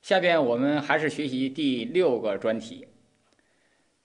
下边我们还是学习第六个专题。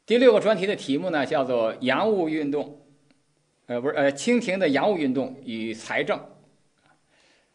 第六个专题的题目呢，叫做“洋务运动”，呃，不是，呃，清廷的洋务运动与财政。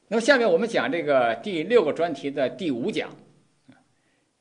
那么下面我们讲这个第六个专题的第五讲。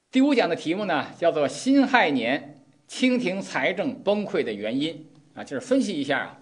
第五讲的题目呢，叫做“辛亥年清廷财政崩溃的原因”。啊，就是分析一下啊，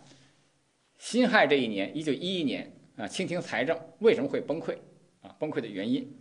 辛亥这一年，一九一一年啊，清廷财政为什么会崩溃？啊，崩溃的原因。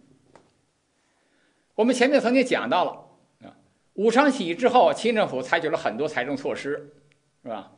我们前面曾经讲到了啊，武昌起义之后，清政府采取了很多财政措施，是吧？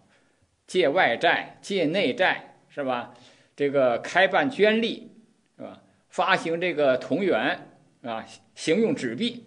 借外债、借内债，是吧？这个开办捐利，是吧？发行这个铜元，啊，行用纸币，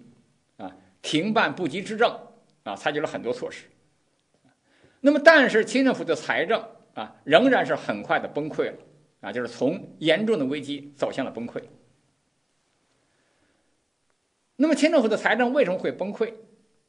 啊，停办部级之政，啊，采取了很多措施。那么，但是清政府的财政啊，仍然是很快的崩溃了，啊，就是从严重的危机走向了崩溃。那么清政府的财政为什么会崩溃？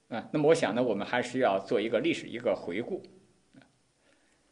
啊，那么我想呢，我们还是要做一个历史一个回顾。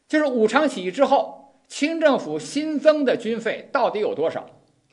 就是武昌起义之后，清政府新增的军费到底有多少？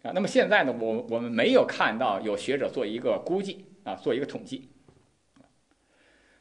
啊，那么现在呢，我我们没有看到有学者做一个估计啊，做一个统计。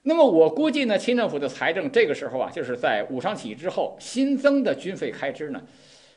那么我估计呢，清政府的财政这个时候啊，就是在武昌起义之后新增的军费开支呢，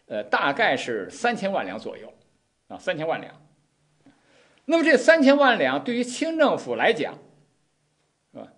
呃，大概是三千万两左右，啊，三千万两。那么这三千万两对于清政府来讲，是吧？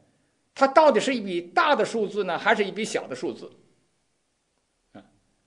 它到底是一笔大的数字呢，还是一笔小的数字？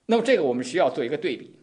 那么这个我们需要做一个对比。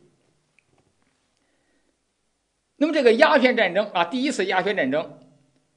那么这个鸦片战争啊，第一次鸦片战争，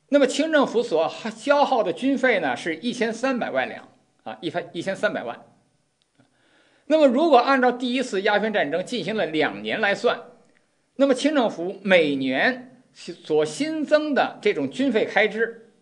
那么清政府所消耗的军费呢，是一千三百万两啊，一千一千三百万。那么如果按照第一次鸦片战争进行了两年来算，那么清政府每年。所新增的这种军费开支，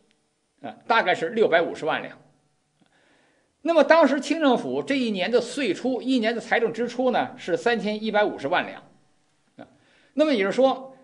啊，大概是六百五十万两。那么当时清政府这一年的岁出，一年的财政支出呢是三千一百五十万两，啊，那么也就是说，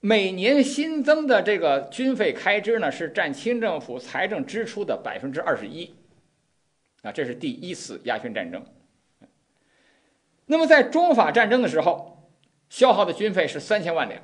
每年新增的这个军费开支呢是占清政府财政支出的百分之二十一，啊，这是第一次鸦片战争。那么在中法战争的时候，消耗的军费是三千万两。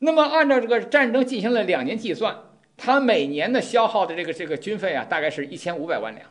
那么按照这个战争进行了两年计算，他每年的消耗的这个这个军费啊，大概是一千五百万两。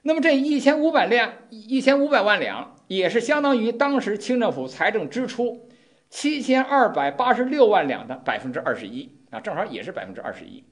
那么这一千五百两一千五百万两，也是相当于当时清政府财政支出七千二百八十六万两的百分之二十一啊，正好也是百分之二十一。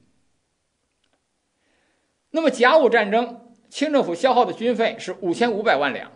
那么甲午战争，清政府消耗的军费是五千五百万两。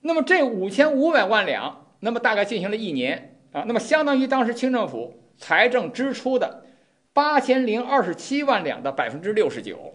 那么这五千五百万两。那么大概进行了一年啊，那么相当于当时清政府财政支出的八千零二十七万两的百分之六十九，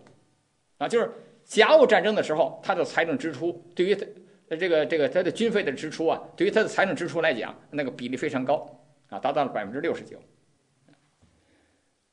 啊，就是甲午战争的时候，它的财政支出对于它这个这个它的军费的支出啊，对于它的财政支出来讲，那个比例非常高啊，达到了百分之六十九。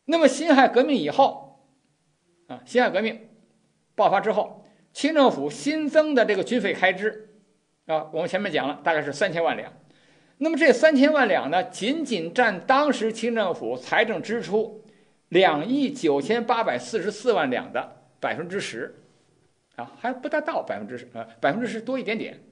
那么辛亥革命以后啊，辛亥革命爆发之后，清政府新增的这个军费开支啊，我们前面讲了，大概是三千万两。那么这三千万两呢，仅仅占当时清政府财政支出两亿九千八百四十四万两的百分之十，啊，还不达到百分之十，啊，百分之十多一点点。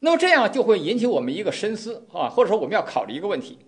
那么这样就会引起我们一个深思啊，或者说我们要考虑一个问题，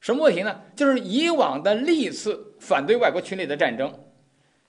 什么问题呢？就是以往的历次反对外国侵略的战争，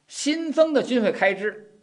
新增的军费开支，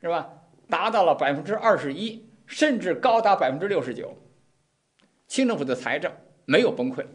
是吧，达到了百分之二十一。甚至高达百分之六十九，清政府的财政没有崩溃。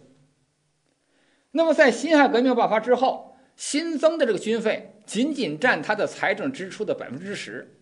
那么在辛亥革命爆发之后，新增的这个军费仅仅占它的财政支出的百分之十，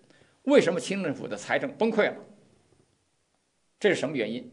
为什么清政府的财政崩溃了？这是什么原因？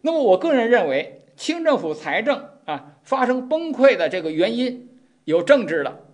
那么我个人认为，清政府财政啊发生崩溃的这个原因有政治的，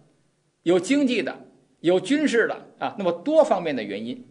有经济的，有军事的啊，那么多方面的原因。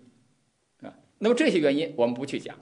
那么这些原因我们不去讲，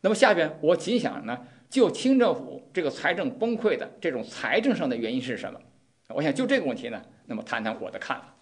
那么下边我仅想呢，就清政府这个财政崩溃的这种财政上的原因是什么？我想就这个问题呢，那么谈谈我的看法。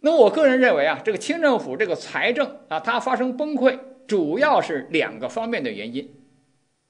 那么我个人认为啊，这个清政府这个财政啊，它发生崩溃，主要是两个方面的原因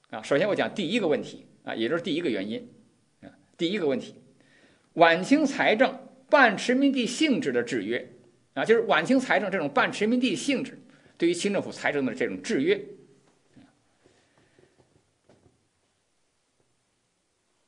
啊。首先我讲第一个问题啊，也就是第一个原因啊，第一个问题，晚清财政半殖民地性质的制约啊，就是晚清财政这种半殖民地性质对于清政府财政的这种制约。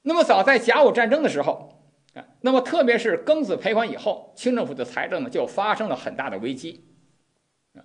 那么早在甲午战争的时候。啊，那么特别是庚子赔款以后，清政府的财政呢就发生了很大的危机，啊，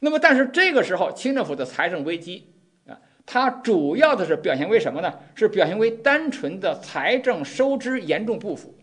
那么但是这个时候清政府的财政危机啊，它主要的是表现为什么呢？是表现为单纯的财政收支严重不符，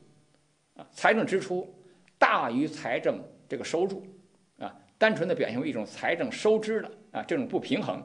啊，财政支出大于财政这个收入，啊，单纯的表现为一种财政收支的啊这种不平衡。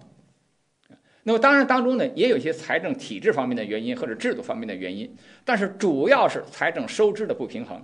那么当然当中呢，也有一些财政体制方面的原因或者制度方面的原因，但是主要是财政收支的不平衡。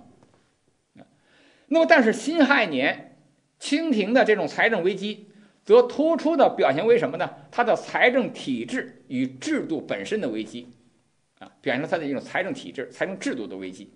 那么但是辛亥年，清廷的这种财政危机，则突出的表现为什么呢？它的财政体制与制度本身的危机，啊，表现了它的一种财政体制、财政制度的危机。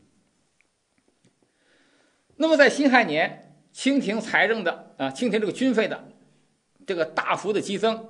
那么在辛亥年，清廷财政的啊，清廷这个军费的这个大幅的激增。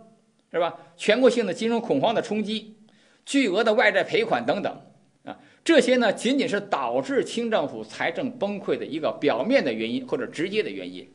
是吧？全国性的金融恐慌的冲击，巨额的外债赔款等等，啊，这些呢仅仅是导致清政府财政崩溃的一个表面的原因或者直接的原因，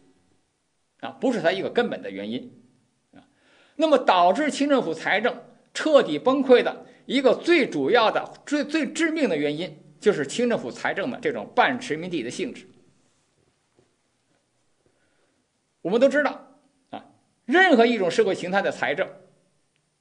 啊，不是它一个根本的原因，啊，那么导致清政府财政彻底崩溃的一个最主要的、最最致命的原因，就是清政府财政的这种半殖民地的性质。我们都知道，啊，任何一种社会形态的财政。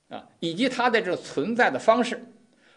啊，以及它的这种存在的方式，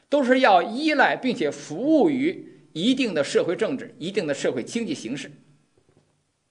都是要依赖并且服务于一定的社会政治、一定的社会经济形势。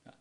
啊，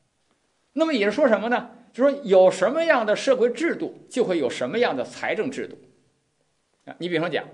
那么也是说什么呢？就说有什么样的社会制度，就会有什么样的财政制度。啊，你比方讲，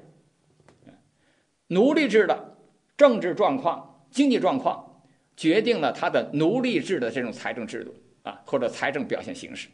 奴隶制的政治状况、经济状况，决定了他的奴隶制的这种财政制度啊，或者财政表现形式，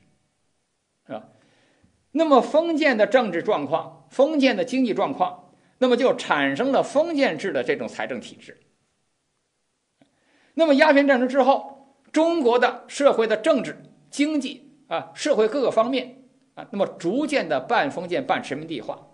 是吧？那么封建的政治状况、封建的经济状况，那么就产生了封建制的这种财政体制。那么鸦片战争之后，中国的社会的政治、经济啊，社会各个方面啊，那么逐渐的半封建半殖民地化，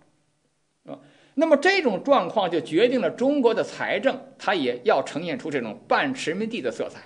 啊，那么这种状况就决定了中国的财政，它也要呈现出这种半殖民地的色彩，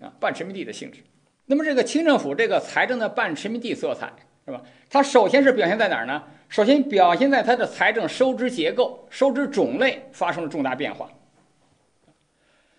啊，半殖民地的性质。那么这个清政府这个财政的半殖民地色彩。是吧？它首先是表现在哪儿呢？首先表现在它的财政收支结构、收支种类发生了重大变化。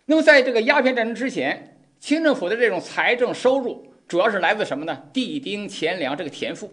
那么，在这个鸦片战争之前，清政府的这种财政收入主要是来自什么呢？地丁钱粮这个田赋，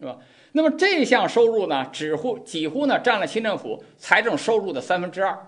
是吧？那么这项收入呢，几乎几乎呢占了清政府财政收入的三分之二。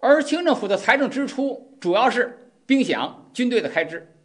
而清政府的财政支出主要是兵饷、军队的开支，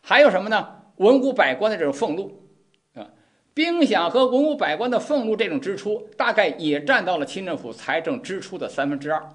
还有什么呢？文武百官的这种俸禄，啊，兵饷和文武百官的俸禄这种支出，大概也占到了清政府财政支出的三分之二。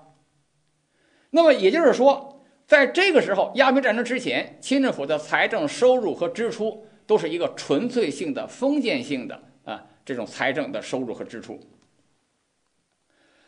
那么也就是说，在这个时候，鸦片战争之前，清政府的财政收入和支出都是一个纯粹性的封建性的啊这种财政的收入和支出。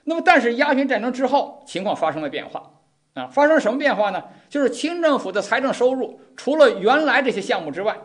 那么，但是鸦片战争之后，情况发生了变化。啊，发生什么变化呢？就是清政府的财政收入除了原来这些项目之外，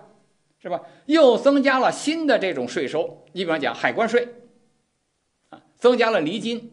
是吧？又增加了新的这种税收。你比方讲海关税，啊，增加了厘金，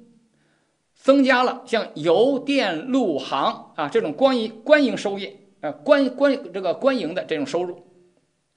增加了像邮电路航啊这种官营官营收业，啊，官官这个官营的这种收入，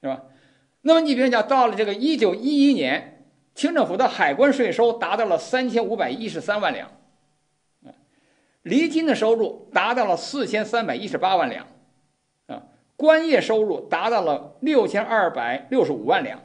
是吧？那么你比方讲到了这个一九一一年，清政府的海关税收达到了三千五百一十三万两。厘金的收入达到了四千三百一十八万两，啊，官业收入达到了六千二百六十五万两。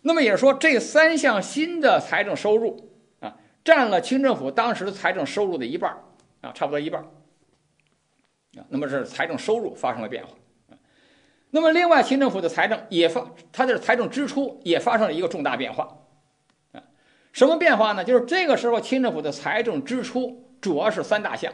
那么也是说，这三项新的财政收入啊，占了清政府当时的财政收入的一半啊，差不多一半啊。那么是财政收入发生了变化。那么另外，清政府的财政也发，它的财政支出也发生了一个重大变化。什么变化呢？就是这个时候，清政府的财政支出主要是三大项，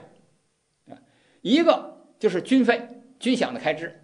啊，一个就是军费、军饷的开支，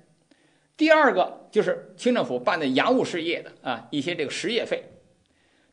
第二个就是清政府办的洋务事业的啊一些这个实业费，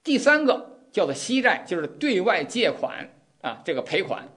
第三个叫做息债，就是对外借款啊这个赔款，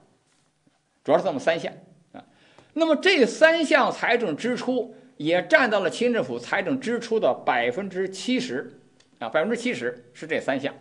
主要是这么三项啊。那么这三项财政支出也占到了清政府财政支出的百分之七十，啊，百分之七十是这三项，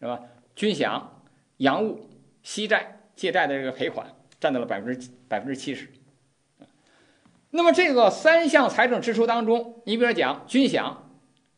是吧？军饷、洋务、息债、借债的这个赔款占到了百分之百分之七十。那么这个三项财政支出当中，你比如讲军饷、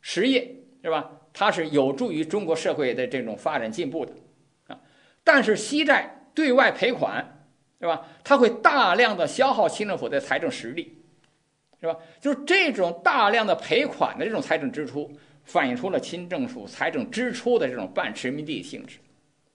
实业，是吧？它是有助于中国社会的这种发展进步的，啊，但是息债对外赔款，是吧？它会大量的消耗清政府的财政实力，是吧？就是这种大量的赔款的这种财政支出，反映出了清政府财政支出的这种半殖民地性质，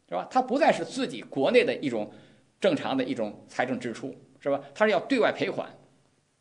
是吧？它不再是自己国内的一种正常的一种财政支出，是吧？它是要对外赔款，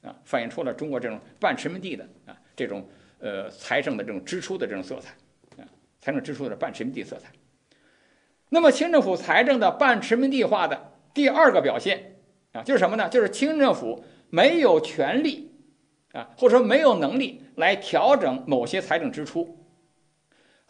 啊，反映出了中国这种半殖民地的啊这种呃财政的这种支出的这种色彩。啊财政支出的半殖民地色彩。那么，清政府财政的半殖民地化的第二个表现啊，就是什么呢？就是清政府没有权利啊，或者说没有能力来调整某些财政支出，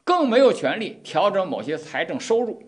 更没有权利调整某些财政收入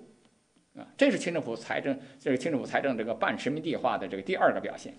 啊。这是清政府财政，这是清政府财政这个半殖民地化的这个第二个表现。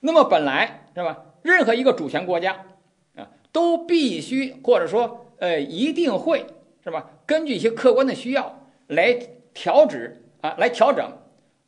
那么，本来是吧？任何一个主权国家啊，都必须或者说。呃，一定会是吧？根据一些客观的需要来调整啊，来调整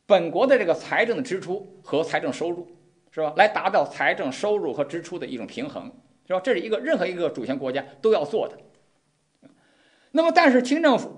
本国的这个财政的支出和财政收入，是吧？来达到财政收入和支出的一种平衡，是吧？这是一个任何一个主权国家都要做的。那么，但是清政府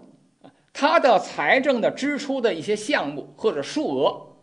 啊，它的财政的支出的一些项目或者数额，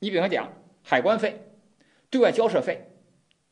你比方讲海关费、对外交涉费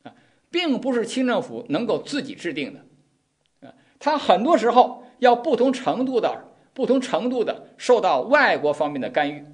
啊，并不是清政府能够自己制定的啊。它很多时候要不同程度的、不同程度的受到外国方面的干预，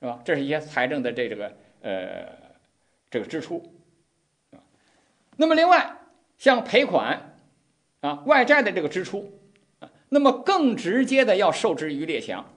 是吧？这是一些财政的这这个呃这个支出啊。那么另外像赔款啊、外债的这个支出啊，那么更直接的要受制于列强。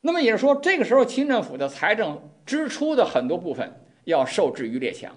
那么也是说，这个时候清政府的财政支出的很多部分要受制于列强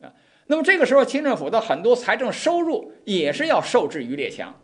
啊。那么这个时候，清政府的很多财政收入也是要受制于列强。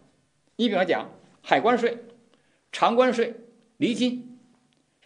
你比方讲，海关税、长关税、厘金，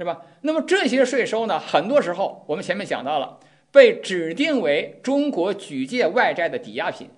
是吧？那么这些税收呢，很多时候我们前面讲到了，被指定为中国举借外债的抵押品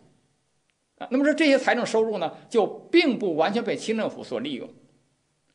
啊。那么说这些财政收入呢，就并不完全被清政府所利用，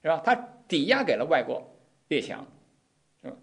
是吧？它抵押给了外国列强，是吧？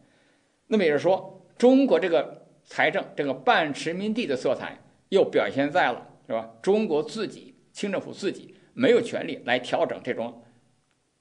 那么也就是说，中国这个。财政这个半殖民地的色彩又表现在了，是吧？中国自己清政府自己没有权利来调整这种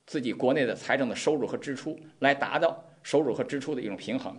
自己国内的财政的收入和支出，来达到收入和支出的一种平衡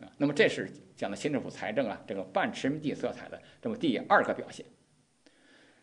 啊。那么这是讲的清政府财政啊，这个半殖民地色彩的这么第二个表现。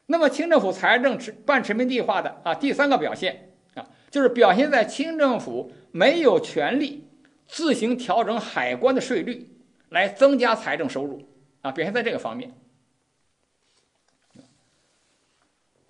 那么清政府财政半殖民地化的啊第三个表现啊，就是表现在清政府没有权利自行调整海关的税率。来增加财政收入啊，表现在这个方面。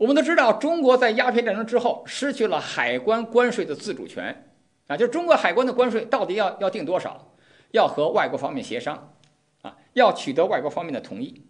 我们都知道，中国在鸦片战争之后失去了海关关税的自主权啊，就中国海关的关税到底要要定多少，要和外国方面协商啊，要取得外国方面的同意。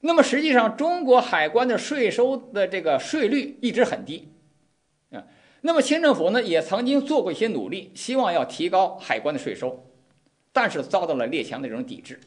那么实际上，中国海关的税收的这个税率一直很低啊。那么清政府呢，也曾经做过一些努力，希望要提高海关的税收。但是遭到了列强的这种抵制。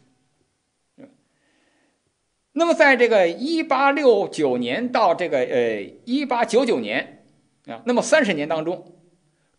那么，在这个一八六九年到这个呃一八九九年啊，那么三十年当中，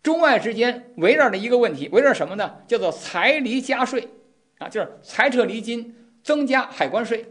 中外之间围绕着一个问题，围绕什么呢？叫做财离加税啊，就是裁撤离金，增加海关税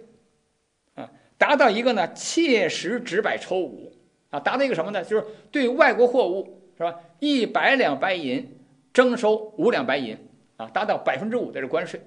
啊，达到一个呢切实直百抽五啊，达到一个什么呢？就是对外国货物是吧，一百两白银征收五两白银。啊，达到百分之五的这关税，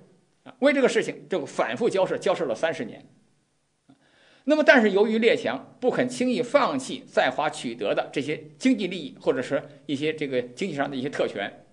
啊，为这个事情就反复交涉，交涉了三十年。那么，但是由于列强不肯轻易放弃在华取得的这些经济利益，或者是一些这个经济上的一些特权，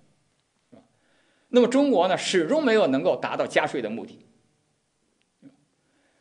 那么中国呢，始终没有能够达到加税的目的。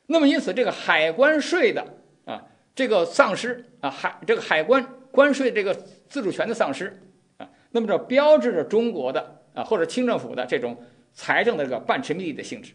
那么，因此这个海关税的啊，这个丧失啊，海这个海关关税这个自主权的丧失啊，那么这标志着中国的。啊，或者清政府的这种财政的这个半殖民地的性质，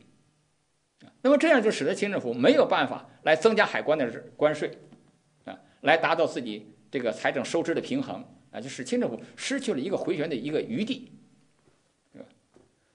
那么这样就使得清政府没有办法来增加海关的关税，啊，来达到自己这个财政收支的平衡，啊，就使清政府失去了一个回旋的一个余地，对吧？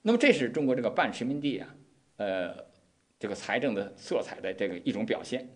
那么这是中国这个半殖民地啊，呃，这个财政的色彩的这个一种表现，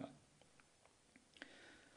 啊。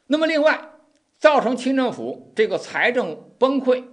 那么另外，造成清政府这个财政崩溃，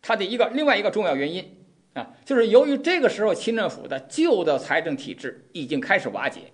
它的一个另外一个重要原因。啊，就是由于这个时候清政府的旧的财政体制已经开始瓦解，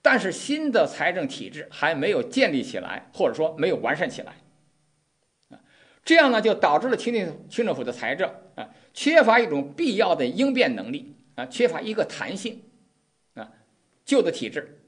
但是新的财政体制还没有建立起来，或者说没有完善起来，啊，这样呢就导致了清政清政府的财政啊缺乏一种必要的应变能力啊，缺乏一个弹性，啊，旧的体制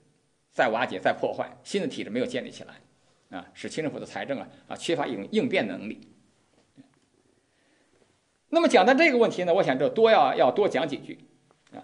在瓦解在破坏，新的体制没有建立起来，啊，使清政府的财政啊啊缺乏一种应变能力。那么讲到这个问题呢，我想就多要要多讲几句，啊，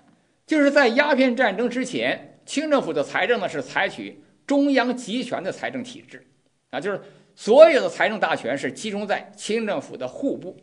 就是在鸦片战争之前，清政府的财政呢是采取中央集权的财政体制，啊，就是所有的财政大权是集中在清政府的户部，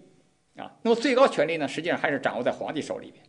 啊，那么最高权力呢实际上还是掌握在皇帝手里边。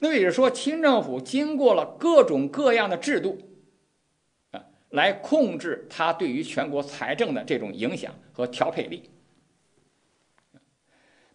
那么也就是说，清政府经过了各种各样的制度，啊，来控制它对于全国财政的这种影响和调配力。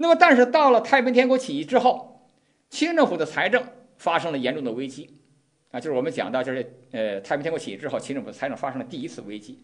那么，但是到了太平天国起义之后，清政府的财政发生了严重的危机，啊，就是我们讲到，就是呃，太平天国起义之后，清政府的财政发生了第一次危机。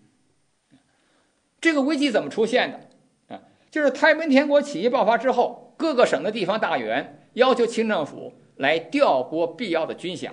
这个危机怎么出现的？啊，就是太平天国起义爆发之后，各个省的地方大员要求清政府来调拨必要的军饷，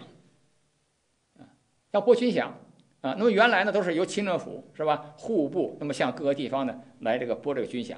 啊，要拨军饷，啊，那么原来呢都是由清政府是吧，户部那么向各个地方呢来这个拨这个军饷。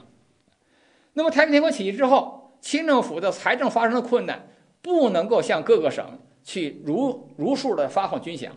那么太平天国起义之后，清政府的财政发生了困难，不能够向各个省去如如数的发放军饷，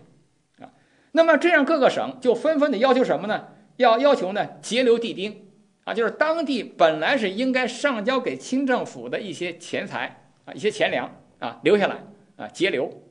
啊，那么这样各个省就纷纷的要求什么呢？要要求呢节流地丁，啊，就是当地本来是应该上交给清政府的一些钱财啊，一些钱粮啊，留下来啊，节流，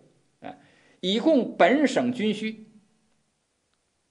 啊，以供本省军需，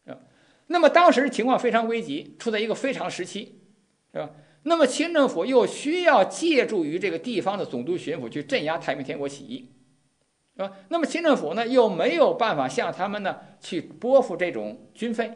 啊，那么当时情况非常危急，处在一个非常时期，是吧？那么清政府又需要借助于这个地方的总督巡抚去镇压太平天国起义，是吧？那么清政府呢又没有办法向他们呢去拨付这种军费，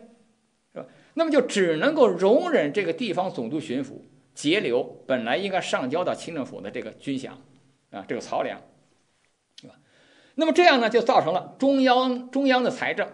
是吧？那么就只能够容忍这个地方总督巡抚截留本来应该上交到清政府的这个军饷，啊，这个漕粮，是吧？那么这样呢就造成了中央中央的财政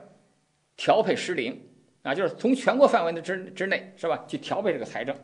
调配失灵，啊，就是从全国范围的之之内，是吧？去调配这个财政。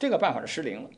这个办法是失灵了，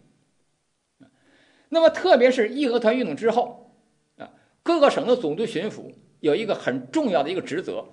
那么特别是义和团运动之后，啊，各个省的总督巡抚有一个很重要的一个职责，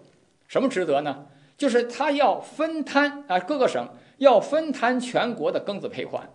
什么职责呢？就是他要分摊啊，各个省要分摊全国的庚子赔款，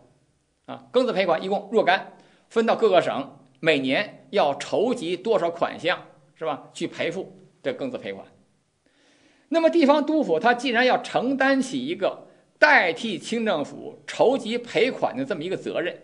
啊，庚子赔款一共若干，分到各个省，每年要筹集多少款项，是吧？去赔付这庚子赔款。那么地方督抚他既然要承担起一个。代替清政府筹集赔款的这么一个责任，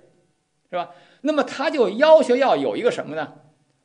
是吧？那么他就要求要有一个什么呢？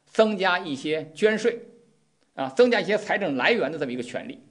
增加一些捐税，啊，增加一些财政来源的这么一个权利。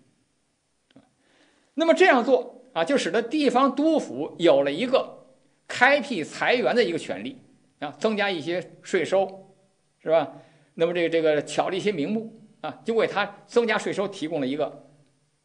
那么这样做啊，就使得地方督府有了一个开辟财源的一个权利，啊，增加一些税收，是吧？那么这个这个巧立一些名目啊，就为他增加税收提供了一个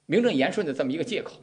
名正言顺的这么一个借口。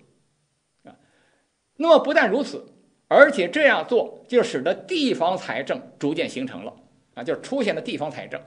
那么不但如此，而且这样做就使得地方财政逐渐形成了啊，就出现了地方财政，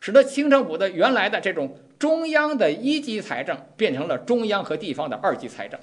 使得清政府的原来的这种中央的一级财政变成了中央和地方的二级财政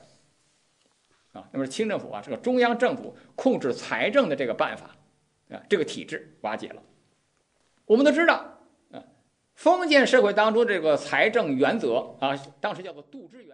啊。那么清政府啊，这个中央政府控制财政的这个办法啊，这个体制瓦解了。我们都知道啊，封建社会当中这个财政原则啊，当时叫做度支原。